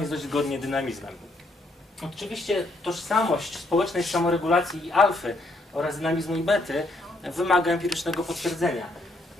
jest dość zgodnie dynamizmem. Oczywiście tożsamość społecznej samoregulacji i alfy oraz dynamizmu i bety wymaga empirycznego potwierdzenia.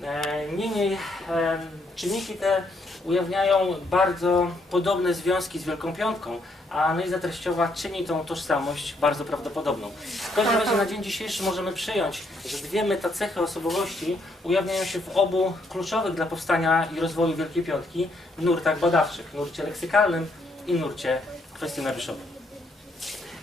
E, Niemniej e, czynniki te ujawniają bardzo podobne związki z Wielką Piątką, a analiza treściowa czyni tą tożsamość bardzo prawdopodobną. W każdym razie na dzień dzisiejszy możemy przyjąć, że dwie metacechy osobowości ujawniają się w obu kluczowych dla powstania i rozwoju Wielkiej Piątki nurtach badawczych, nurcie leksykalnym i nurcie kwestionariuszowym.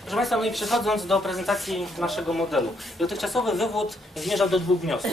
Proszę Państwa, no i przechodząc do prezentacji naszego modelu. Dotychczasowy wywód zmierzał do dwóch wniosków.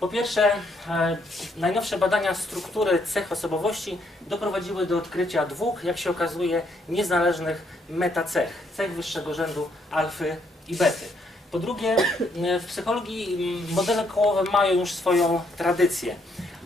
Po pierwsze, e, najnowsze badania struktury cech osobowości doprowadziły do odkrycia dwóch, jak się okazuje, niezależnych metacech, cech wyższego rzędu alfy i bety. Po drugie, e, w psychologii modele kołowe mają już swoją tradycję.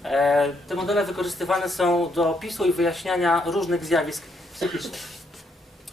E, Te modele wykorzystywane są do opisu i wyjaśniania różnych zjawisk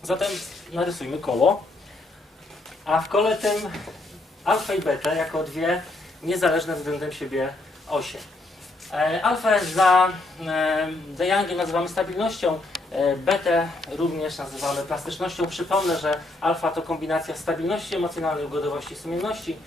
Zatem narysujmy koło, a w kole tym alfa i beta jako dwie niezależne względem siebie osie. E, Alfę za e, De Youngiem nazywamy stabilnością, e, betę również nazywamy plastycznością. Przypomnę, że alfa to kombinacja stabilności emocjonalnej, ugodowości i sumienności,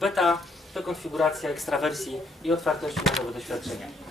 beta to konfiguracja ekstrawersji i otwartości na nowe doświadczenia.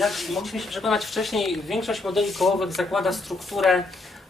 Jak mogliśmy się przekonać wcześniej, większość modeli kołowych zakłada strukturę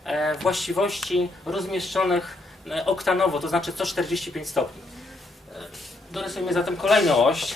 e, właściwości rozmieszczonych e, oktanowo, to znaczy co 45 stopni. E, Dorysujemy zatem kolejną oś,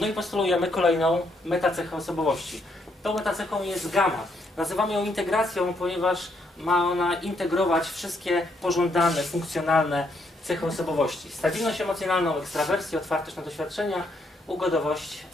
no i postulujemy kolejną metacechę osobowości. Tą metacechą jest gamma. Nazywamy ją integracją, ponieważ ma ona integrować wszystkie pożądane, funkcjonalne cechy osobowości. Stabilność emocjonalną, ekstrawersję, otwartość na doświadczenia, ugodowość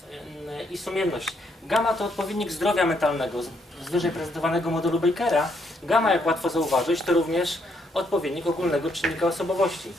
i sumienność. Gamma to odpowiednik zdrowia mentalnego z wyżej prezentowanego modelu Bakera. Gamma, jak łatwo zauważyć, to również odpowiednik ogólnego czynnika osobowości.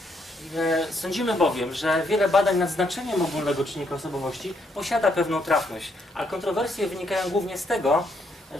E, Sądzimy bowiem, że wiele badań nad znaczeniem ogólnego czynnika osobowości posiada pewną trafność, a kontrowersje wynikają głównie z tego,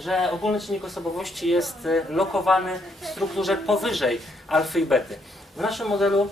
że ogólny czynnik osobowości jest e, lokowany w strukturze powyżej alfy i bety. W naszym modelu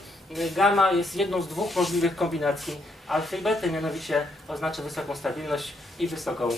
gamma jest jedną z dwóch możliwych kombinacji alfy i bety, mianowicie oznacza wysoką stabilność i wysoką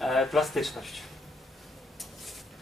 e, plastyczność.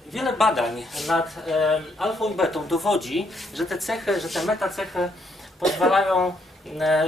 Wiele badań nad e, alfą i betą dowodzi, że te cechy, że te metacechy pozwalają, e,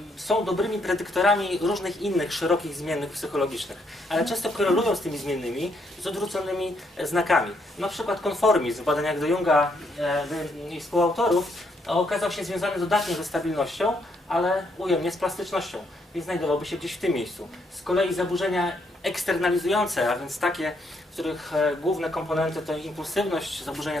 są dobrymi predyktorami różnych innych szerokich zmiennych psychologicznych, ale często korelują z tymi zmiennymi z odwróconymi znakami. Na przykład konformizm w badaniach do Junga e, i współautorów okazał się związany dodatnio ze stabilnością, ale ujemnie z plastycznością, więc znajdowałby się gdzieś w tym miejscu. Z kolei zaburzenia eksternalizujące, a więc takie, których e, główne komponenty to impulsywność, zaburzenia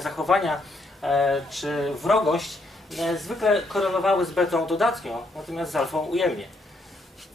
zachowania e, czy wrogość, e, zwykle korelowały z betą dodatnio, natomiast z alfą ujemnie.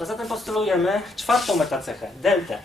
A zatem postulujemy czwartą metacechę, deltę.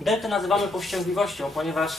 Deltę nazywamy powściągliwością, ponieważ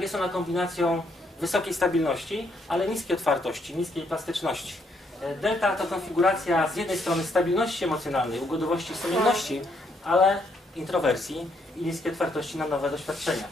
jest ona kombinacją wysokiej stabilności, ale niskiej otwartości, niskiej plastyczności. E, Delta to konfiguracja z jednej strony stabilności emocjonalnej, ugodowości i sumienności, ale introwersji i niskiej otwartości na nowe doświadczenia.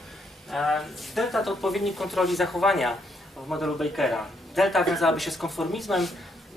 E, Delta to odpowiednik kontroli zachowania w modelu Bakera. Delta wiązałaby się z konformizmem,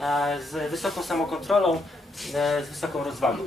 e, z wysoką samokontrolą, z wysoką rozwagą.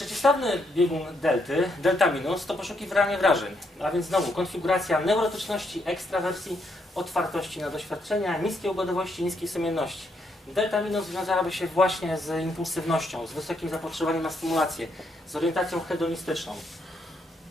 Przeciwstawny biegun delty, delta minus, to poszukiwanie wrażeń, a więc znowu konfiguracja neurotyczności, ekstrawersji, otwartości na doświadczenia, niskiej ugodowości, niskiej sumienności. Delta minus wiązałaby się właśnie z impulsywnością, z wysokim zapotrzebowaniem na stymulację, z orientacją hedonistyczną.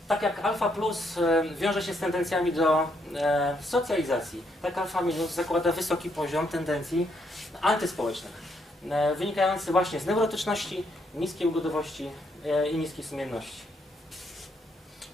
Tak jak alfa plus e, wiąże się z tendencjami do e, socjalizacji, tak alfa minus zakłada wysoki poziom tendencji antyspołecznych, e, wynikający właśnie z neurotyczności, niskiej ugodowości i niskiej sumienności.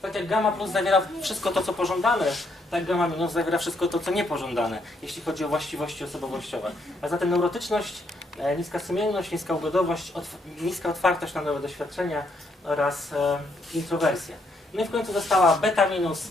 Tak jak gamma plus zawiera wszystko to, co pożądane, tak gamma minus zawiera wszystko to, co niepożądane, jeśli chodzi o właściwości osobowościowe. A zatem neurotyczność, e, niska sumienność, niska ugodowość, otw- niska otwartość na nowe doświadczenia oraz e, introwersja. No i w końcu została beta minus,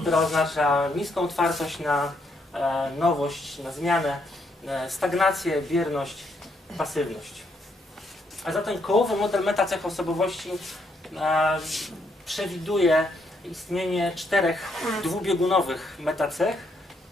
która oznacza niską otwartość na e, nowość, na zmianę, e, stagnację, bierność, pasywność. A zatem kołowy model metacech osobowości e, przewiduje istnienie czterech dwubiegunowych metacech.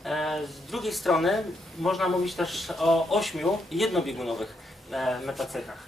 E, z drugiej strony można mówić też o ośmiu jednobiegunowych e, metacechach.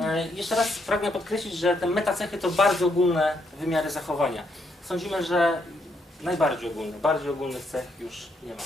E, jeszcze raz pragnę podkreślić, że te metacechy to bardzo ogólne wymiary zachowania. Sądzimy, że najbardziej ogólny. Bardziej ogólnych cech już nie ma.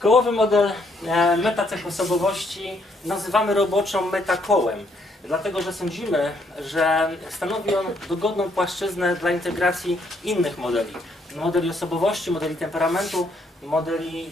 Kołowy model e, metacech osobowości nazywamy roboczo metakołem, dlatego że sądzimy, że stanowi on dogodną płaszczyznę dla integracji innych modeli. Modeli osobowości, modeli temperamentu, modeli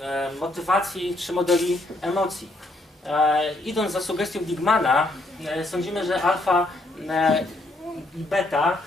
e, e, motywacji czy modeli emocji. Idąc za sugestią Digmana, e, sądzimy, że alfa i beta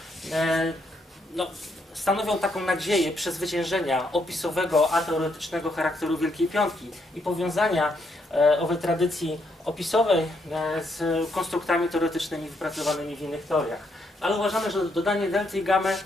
no, stanowią taką nadzieję przezwyciężenia opisowego, ateoretycznego charakteru Wielkiej Piątki i powiązania e, owej tradycji opisowej e, z konstruktami teoretycznymi wypracowanymi w innych teoriach. Ale uważamy, że dodanie delty i gamy e,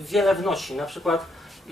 wiele wnosi. Na przykład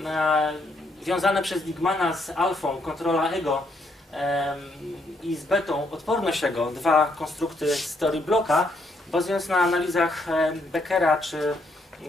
e, wiązane przez Digmana z alfą kontrola ego em, i z betą odporność ego, dwa konstrukty z teorii Bloka, bazując na analizach e, Beckera czy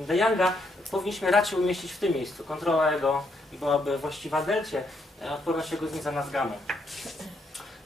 De Younga, powinniśmy raczej umieścić w tym miejscu. Kontrola jego byłaby właściwa delcie, a odporność jego związana z.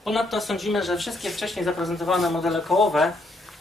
Ponadto sądzimy, że wszystkie wcześniej zaprezentowane modele kołowe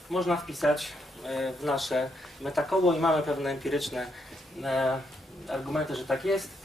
można wpisać e, w nasze metakoło i mamy pewne empiryczne e, argumenty, że tak jest.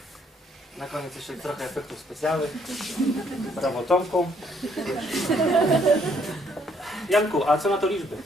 Na koniec jeszcze trochę efektów specjalnych. Brawo Tomku. Janku, a co na to liczby?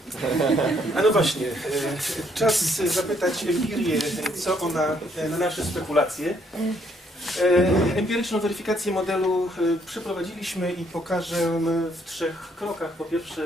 A no właśnie, e, czas zapytać Empirię, co ona e, na nasze spekulacje. E, Empiryczną weryfikację modelu przeprowadziliśmy i pokażę w trzech krokach. Po pierwsze,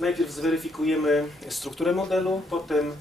najpierw zweryfikujemy strukturę modelu, potem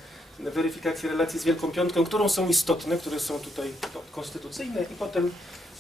weryfikację relacji z Wielką Piątką, którą są istotne, które są tutaj konstytucyjne i potem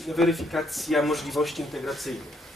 weryfikacja możliwości integracyjnych.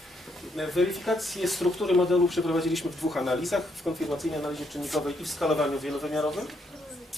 Weryfikację struktury modelu przeprowadziliśmy w dwóch analizach, w konfirmacyjnej analizie czynnikowej i w skalowaniu wielowymiarowym.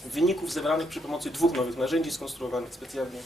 Wyników zebranych przy pomocy dwóch nowych narzędzi skonstruowanych specjalnie,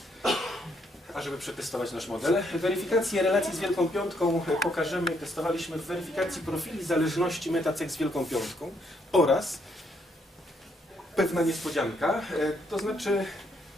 ażeby przetestować nasz model. Weryfikację relacji z Wielką Piątką pokażemy, testowaliśmy w weryfikacji profili zależności metacech z Wielką Piątką oraz pewna niespodzianka, e, to znaczy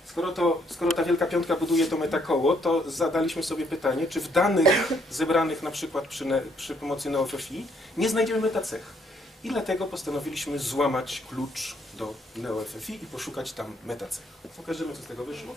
Skoro, to, skoro ta Wielka Piątka buduje to metakoło, to zadaliśmy sobie pytanie, czy w danych zebranych na przykład przy, ne, przy pomocy NeoFFI nie znajdziemy metacech. I dlatego postanowiliśmy złamać klucz do NeoFFI i poszukać tam metacech. Pokażemy, co z tego wyszło.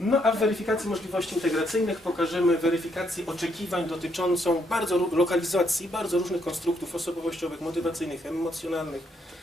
No a w weryfikacji możliwości integracyjnych pokażemy weryfikację oczekiwań dotyczącą bardzo lokalizacji bardzo różnych konstruktów osobowościowych, motywacyjnych, emocjonalnych, em,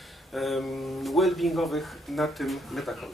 well-beingowych na tym metakoło.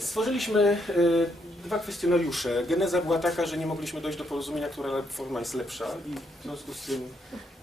Stworzyliśmy e, dwa kwestionariusze. Geneza była taka, że nie mogliśmy dojść do porozumienia, która forma jest lepsza i w związku z tym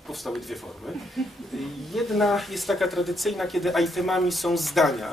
powstały dwie formy. Jedna jest taka tradycyjna, kiedy itemami są zdania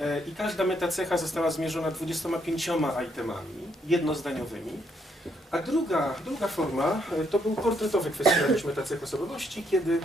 e, i każda metacecha została zmierzona 25 itemami jednozdaniowymi. A druga, druga forma e, to był portretowy kwestionariusz metacech osobowości, kiedy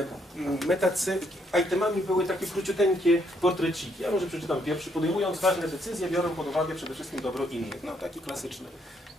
e, metace, itemami były takie króciuteńkie portreciki. Ja może przeczytam pierwszy. Podejmując ważne decyzje, biorą pod uwagę przede wszystkim dobro innych. No taki klasyczny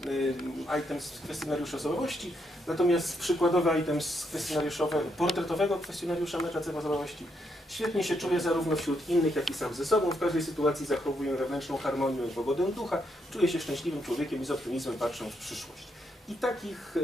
y, item z kwestionariusza osobowości. Natomiast przykładowy item z kwestionariuszowe, portretowego kwestionariusza metacech osobowości. Świetnie się czuję zarówno wśród innych, jak i sam ze sobą. W każdej sytuacji zachowuję wewnętrzną harmonię i pogodę ducha. Czuję się szczęśliwym człowiekiem i z optymizmem patrzę w przyszłość. I takich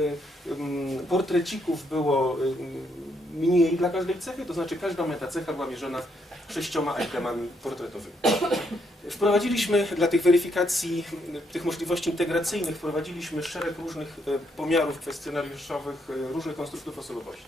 ym, portrecików było mniej dla każdej cechy, to znaczy każda metacecha była mierzona sześcioma itemami portretowymi. Wprowadziliśmy dla tych weryfikacji, tych możliwości integracyjnych, wprowadziliśmy szereg różnych y, pomiarów kwestionariuszowych, y, różnych konstruktów osobowości.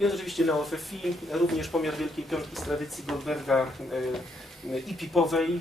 Jest oczywiście NeoFFI, również pomiar Wielkiej Piątki z tradycji Goldberga i pipowej,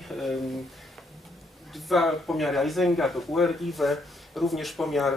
dwa pomiary Eisenga, to QR, IWE, również pomiar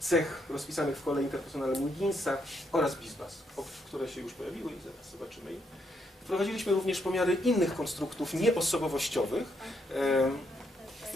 cech rozpisanych w kole interpersonalnym Wigginsa oraz Bisbas, o- które się już pojawiły i zaraz zobaczymy. Wprowadziliśmy również pomiary innych konstruktów nieosobowościowych,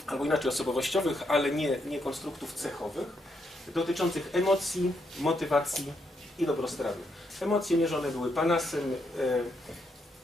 albo inaczej osobowościowych, ale nie, nie konstruktów cechowych, dotyczących emocji, motywacji i dobrostanu. Emocje mierzone były panasem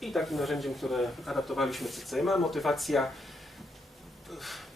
i takim narzędziem, które adaptowaliśmy CCMA, motywacja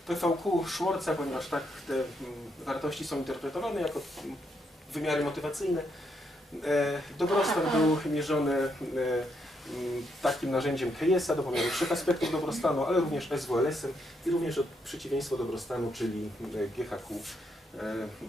PVQ Schwarza, ponieważ tak te mm, wartości są interpretowane jako mm, wymiary motywacyjne. E, Dobrostan był mierzony e, mm, takim narzędziem KS-a do pomiaru trzech aspektów dobrostanu, ale również SWLS-em i również przeciwieństwo dobrostanu, czyli e, GHQ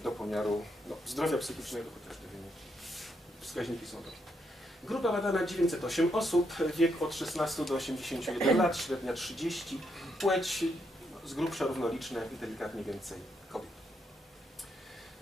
do pomiaru no, zdrowia psychicznego, chociaż te wyniki, wskaźniki są dobre. Grupa badana 908 osób, wiek od 16 do 81 lat, średnia 30, płeć z grubsza równoliczne i delikatnie więcej kobiet.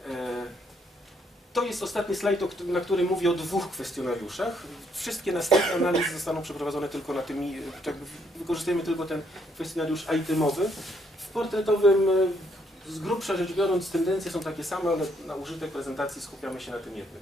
E, To jest ostatni slajd, na którym mówię o dwóch kwestionariuszach. Wszystkie następne analizy zostaną przeprowadzone tylko na tym, i- tak, wykorzystujemy tylko ten kwestionariusz itemowy. W portretowym, e, z grubsza rzecz biorąc, tendencje są takie same, ale na użytek prezentacji skupiamy się na tym jednym.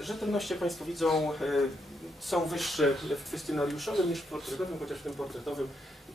E, Rzetelności, jak Państwo widzą, są wyższe w kwestionariuszowym niż w portretowym, chociaż w tym portretowym,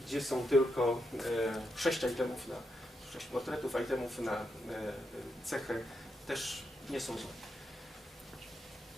gdzie są tylko e, sześć itemów na, sześć portretów itemów na e, cechę, też nie są złe.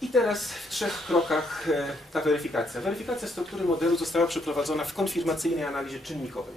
I teraz w trzech krokach e, ta weryfikacja. Weryfikacja struktury modelu została przeprowadzona w konfirmacyjnej analizie czynnikowej.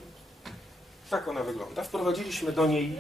Tak ona wygląda. Wprowadziliśmy do niej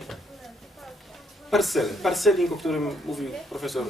parcel, parceling, o którym mówił profesor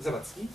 Zawadzki.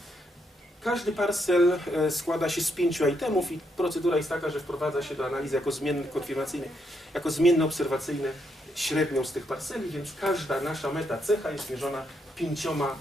Każdy parcel e, składa się z pięciu itemów i procedura jest taka, że wprowadza się do analizy jako zmienny konfirmacyjny, jako zmienne obserwacyjne średnią z tych parceli, więc każda nasza meta cecha jest mierzona pięcioma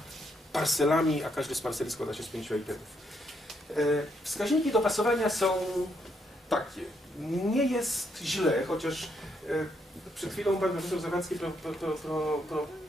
parcelami, a każdy z parceli składa się z pięciu itemów. E, Wskaźniki dopasowania są takie. Nie jest źle, chociaż e, przed chwilą pan profesor Zawadzki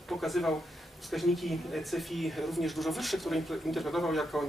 pokazywał wskaźniki CEFI również dużo wyższe, które interpretował jako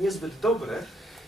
niezbyt dobre.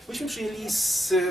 Myśmy przyjęli z e,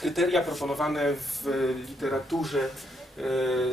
kryteria proponowane w literaturze e,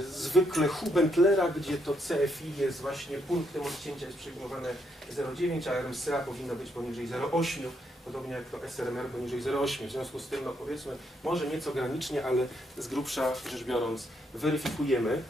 zwykle Hubentlera, gdzie to CFI jest właśnie punktem odcięcia, jest przyjmowane 0,9, a RMCA powinno być poniżej 0,8, podobnie jak to SRMR poniżej 0,8. W związku z tym, no powiedzmy, może nieco granicznie, ale z grubsza rzecz biorąc weryfikujemy.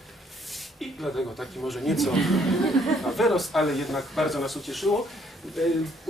I dlatego taki może nieco na wyrost, ale jednak bardzo nas ucieszyło. E,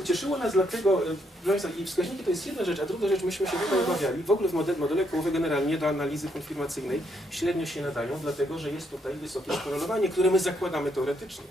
Ucieszyło nas dlatego, e, proszę i wskaźniki to jest jedna rzecz, a druga rzecz, myśmy się tutaj obawiali, w ogóle w modele, modele kołowe generalnie do analizy konfirmacyjnej średnio się nadają, dlatego że jest tutaj wysokie skorelowanie, które my zakładamy teoretycznie.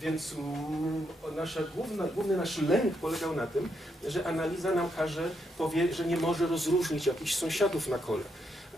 Więc mm, nasza główna, główny nasz lęk polegał na tym, że analiza nam każe, powie, że nie może rozróżnić jakichś sąsiadów na kole.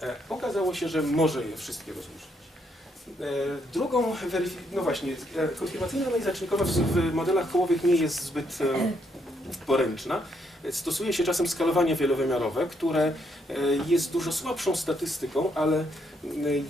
E, Okazało się, że może je wszystkie rozróżnić. E, Drugą weryfikacją, no właśnie, e, konfirmacyjna analiza czynnikowa w, modelach kołowych nie jest zbyt e, poręczna. Stosuje się czasem skalowanie wielowymiarowe, które jest dużo słabszą statystyką, ale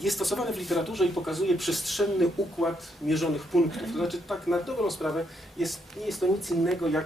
jest stosowane w literaturze i pokazuje przestrzenny układ mierzonych punktów. To znaczy, tak na dobrą sprawę, jest, nie jest to nic innego jak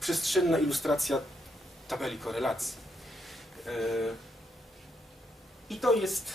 przestrzenna ilustracja tabeli korelacji. I to jest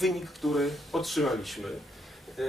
wynik, który otrzymaliśmy. E,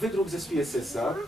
Wydruk ze SPSS-a, mm,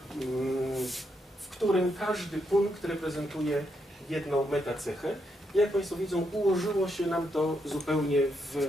w którym każdy punkt reprezentuje jedną metacechę. Jak Państwo widzą, ułożyło się nam to zupełnie w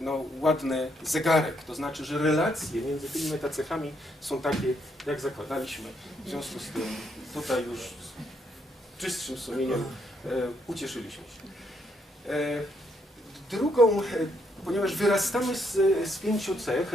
no, ładny zegarek. To znaczy, że relacje między tymi metacechami są takie, jak zakładaliśmy. W związku z tym tutaj już z czystszym sumieniem e, ucieszyliśmy się. Drugą, ponieważ wyrastamy z, z pięciu cech,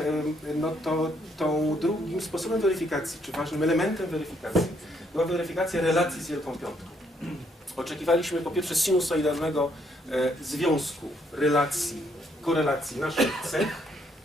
no to tą drugim sposobem weryfikacji, czy ważnym elementem weryfikacji, była weryfikacja relacji z Wielką Piątką. Oczekiwaliśmy po pierwsze sinusoidalnego e, związku, relacji, korelacji naszych cech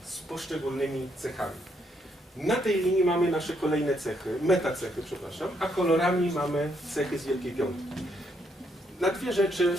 z poszczególnymi cechami. Na tej linii mamy nasze kolejne cechy, metacechy, przepraszam, a kolorami mamy cechy z Wielkiej Piątki. Na dwie rzeczy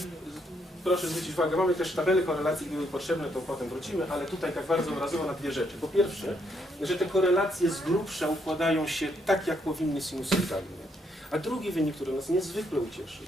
proszę zwrócić uwagę, mamy też tabele korelacji, gdyby potrzebne, to potem wrócimy, ale tutaj tak bardzo obrazowo na dwie rzeczy. Po pierwsze, że te korelacje z grubsza układają się tak, jak powinny sinusoidalnie. A drugi wynik, który nas niezwykle ucieszy,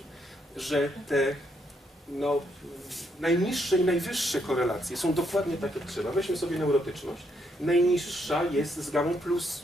że te no, najniższe i najwyższe korelacje są dokładnie tak, jak trzeba. Weźmy sobie neurotyczność. Najniższa jest z gamą plus,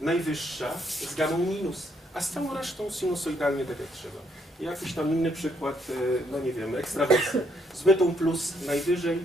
najwyższa z gamą minus, a z całą resztą sinusoidalnie tak, jak trzeba. Jakiś tam inny przykład, e, no nie wiem, ekstrawersja. Z betą plus najwyżej,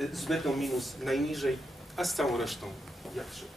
e, z betą minus najniżej, a z całą resztą jak trzeba.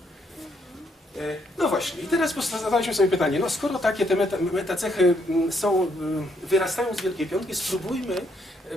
E, No właśnie, i teraz zadaliśmy sobie pytanie, no skoro takie te meta, metacechy mm, są, wyrastają z Wielkiej Piątki, spróbujmy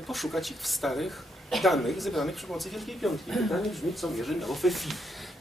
poszukać ich w starych danych zebranych przy pomocy Wielkiej Piątki. Pytanie brzmi, co mierzy miało FFI.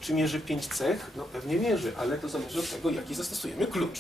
Czy mierzy pięć cech? No pewnie mierzy, ale to zależy od tego, jaki zastosujemy klucz.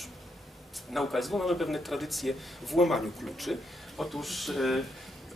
Na UKSW mamy pewne tradycje w łamaniu kluczy. Otóż e,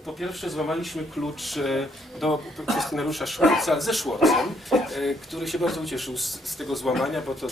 po pierwsze złamaliśmy klucz e, do kwestionariusza Schwarza ze Schwarzem, e, który się bardzo ucieszył z, z tego złamania, bo to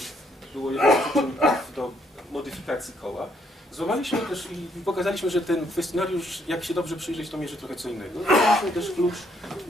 było czynników do modyfikacji koła. Złamaliśmy też i pokazaliśmy, że ten kwestionariusz, jak się dobrze przyjrzeć, to mierzy trochę co innego. Złamaliśmy też klucz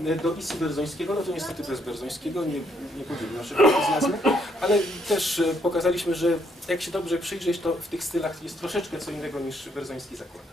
e, do ISI berzońskiego, no to niestety bez berzońskiego, nie, nie podzielił naszego entuzjazmu, ale też e, pokazaliśmy, że jak się dobrze przyjrzeć, to w tych stylach jest troszeczkę co innego niż berzoński zakład.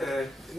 E,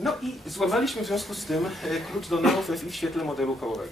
No i złamaliśmy w związku z tym klucz do NeoFF i w świetle modelu kołowego.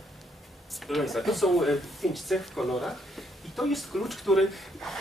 Proszę Państwa, to są pięć cech w kolorach i to jest klucz, który,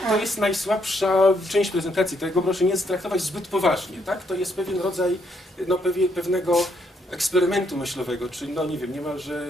to jest najsłabsza część prezentacji, tego proszę nie traktować zbyt poważnie, tak? To jest pewien rodzaj, no pewnego eksperymentu myślowego, czy no nie wiem, niemalże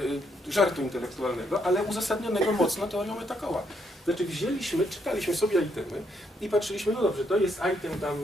e, żartu intelektualnego, ale uzasadnionego mocno teorią metakoła. Znaczy wzięliśmy, czytaliśmy sobie itemy i patrzyliśmy, no dobrze, to jest item tam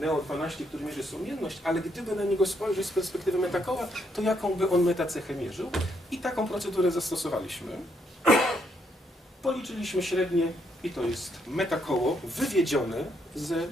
Neo 12, który mierzy sumienność, ale gdyby na niego spojrzeć z perspektywy metakoła, to jaką by on metacechę mierzył? I taką procedurę zastosowaliśmy. Policzyliśmy średnie i to jest metakoło wywiedzione z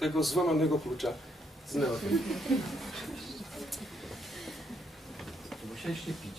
tego złamanego klucza z Neo. Musieliście pić.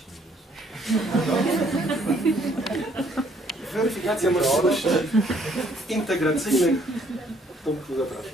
Weryfikacja możliwości integracyjnych. Tomku, zapraszam.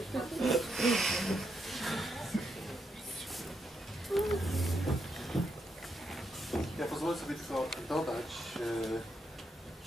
Ja pozwolę sobie tylko dodać, e,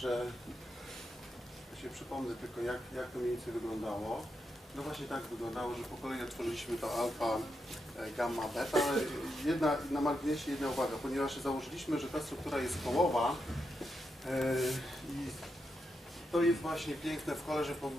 że ja się przypomnę tylko jak, jak to mniej więcej wyglądało. No właśnie tak wyglądało, że po kolei otworzyliśmy to alfa, e, gamma, beta. Jedna, na marginesie jedna uwaga, ponieważ założyliśmy, że ta struktura jest kołowa e, i to jest właśnie piękne w kole, że po,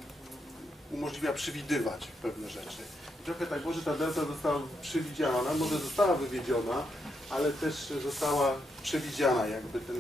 umożliwia przewidywać pewne rzeczy. I trochę tak było, że ta delta została przewidziana, może została wywiedziona, ale też została przewidziana, jakby ten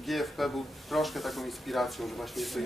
GFP był troszkę taką inspiracją, że właśnie jest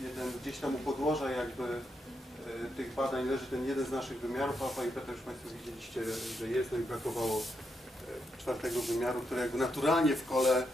jeden, gdzieś tam u podłoża jakby e, tych badań leży ten jeden z naszych wymiarów, alfa i beta już Państwo widzieliście, że jest, no i brakowało e, czwartego wymiaru, który jakby naturalnie w kole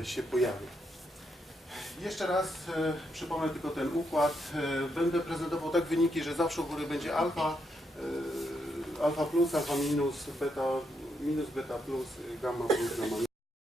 e, się pojawił. Jeszcze raz przypomnę tylko ten układ. Będę prezentował tak wyniki, że zawsze u góry będzie alfa, alfa plus, alfa minus, beta minus, beta plus, gamma plus, gamma